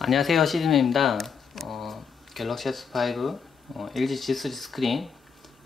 안녕하세요 시즈맨입니다. 어, 갤럭시 S5 어, LG G3 스크린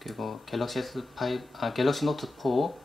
그리고 갤럭시 S5 아 갤럭시 노트 4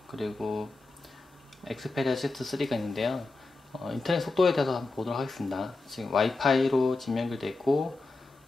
그리고 엑스페리아 Z3가 있는데요. 어, 인터넷 속도에 대해서 한번 보도록 하겠습니다. 지금 와이파이로 지금 연결되어 있고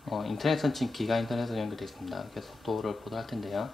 어, 인터넷은 지금 기가 인터넷으로 연결되어 있습니다. 그래서 속도를 보도록 할 텐데요.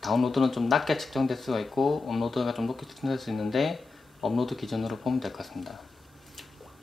다운로드는 좀 낮게 측정될 수가 있고 업로드가 좀 높게 측정될 수 있는데 업로드 기준으로 보면 될 것 같습니다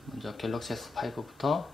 먼저 갤럭시 S5부터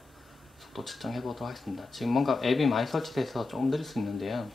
속도 측정해 보도록 하겠습니다. 지금 뭔가 앱이 많이 설치돼서 조금 느릴 수 있는데요.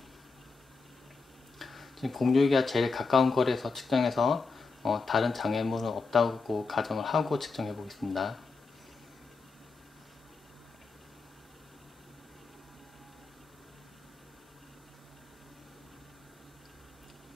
지금 공유기가 제일 가까운 거리에서 측정해서 어, 다른 장애물은 없다고 가정을 하고 측정해 보겠습니다.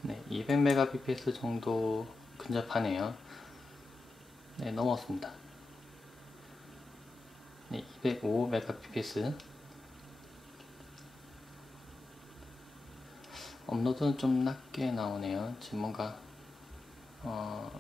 네, 200mbps 정도 근접하네요. 네, 넘었습니다. 네, 205mbps 업로드는 좀 낮게 나오네요. 지금 뭔가 어,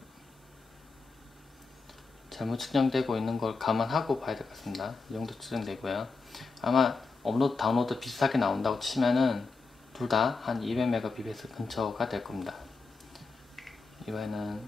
잘못 측정되고 있는 걸 감안하고 봐야 될 것 같습니다. 이 정도 측정되고요. 아마 업로드 다운로드 비슷하게 나온다고 치면은 둘 다 한 200mbps 근처가 될 겁니다. 이번에는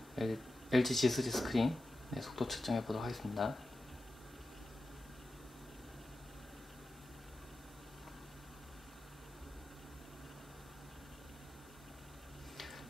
LG G3 스크린. 네, 속도 측정해 보도록 하겠습니다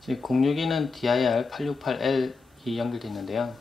지금 062는 DIR 868L이 연결되어 있는데요.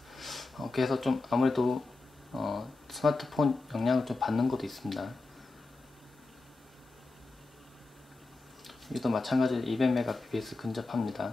어, 그래서 좀 아무래도 어, 스마트폰 영향을 좀 받는 것도 있습니다. 이것도 마찬가지로 200mbps 근접합니다.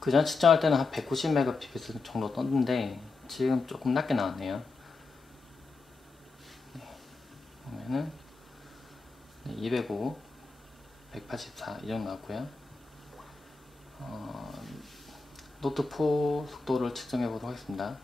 그전 측정할 때는 한 190mbps 정도 떴는데 지금 조금 낮게 나왔네요. 네. 보면은 205 184 이 정도 나왔고요. 어, 노트4 속도를 측정해 보도록 하겠습니다.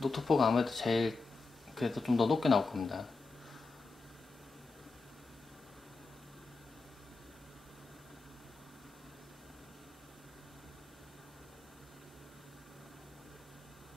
노트4가 아무래도 제일 그래도 좀더 높게 나올 겁니다.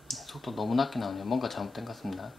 속도 너무 낮게 나오네요. 뭔가 잘못된 것 같습니다.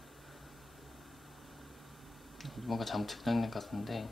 뭔가 잘못 측정된 것 같은데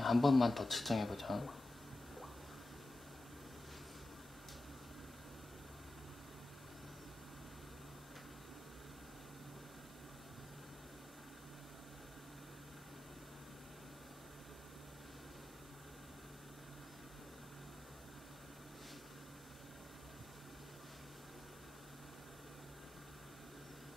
한 번만 더 측정해보죠.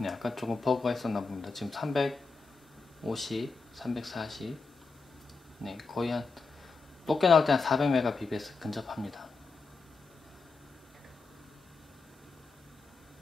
네, 약간 조금 버그가 있었나 봅니다. 지금 350 340 네, 거의 한 높게 나올 때한 400mbps 근접합니다.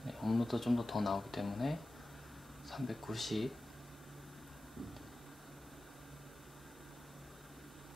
네, 업로드 좀 더 더 나오기 때문에 390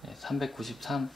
네, 393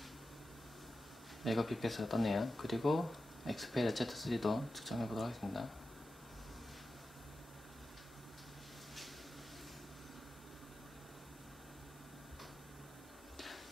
메가피스가 떴네요. 그리고 엑스페리아 Z3도 측정해 보도록 하겠습니다.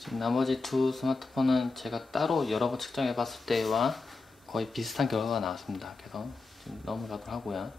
지금 나머지 두 스마트폰은 제가 따로 여러 번 측정해 봤을 때와 거의 비슷한 결과가 나왔습니다. 그래서 지금 넘어가도록 하고요.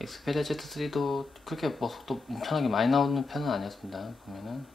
엑스페리아 Z3도 그렇게 뭐 속도 엄청나게 많이 나오는 편은 아니었습니다. 보면은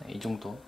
네, 이 정도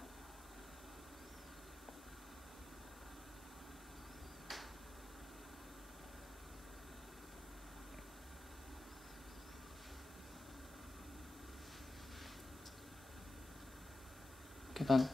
일단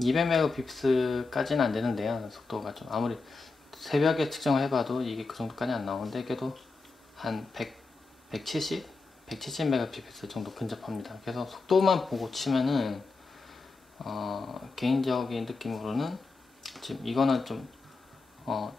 200mbps까지는 안 되는데요 속도가 좀 아무리 새벽에 측정을 해봐도 이게 그 정도까지 안 나오는데 그래도 한 100, 170? 170mbps 정도 근접합니다 그래서 속도만 보고 치면은 어, 개인적인 느낌으로는 지금 이거는 좀 어,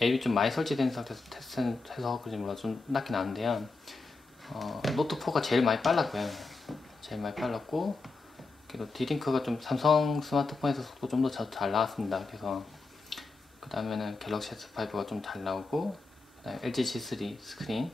앱이 좀 많이 설치된 상태에서 테스트해서 그런지 몰라 좀 낮게 나는데요. 어, 노트 4가 제일 많이 빨랐고요. 제일 많이 빨랐고 그리고 디링크가 좀 삼성 스마트폰에서 속도 좀 더 잘 나왔습니다. 그래서 그 다음에는 갤럭시 S5가 좀 잘 나오고 그다음에 LG G3 스크린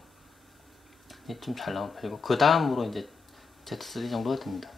좀 잘 나온 편이고 그 다음으로 이제 Z3 정도가 됩니다.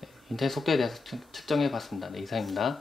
네, 인터넷 속도에 대해서 측- 측정해 봤습니다. 네, 이상입니다.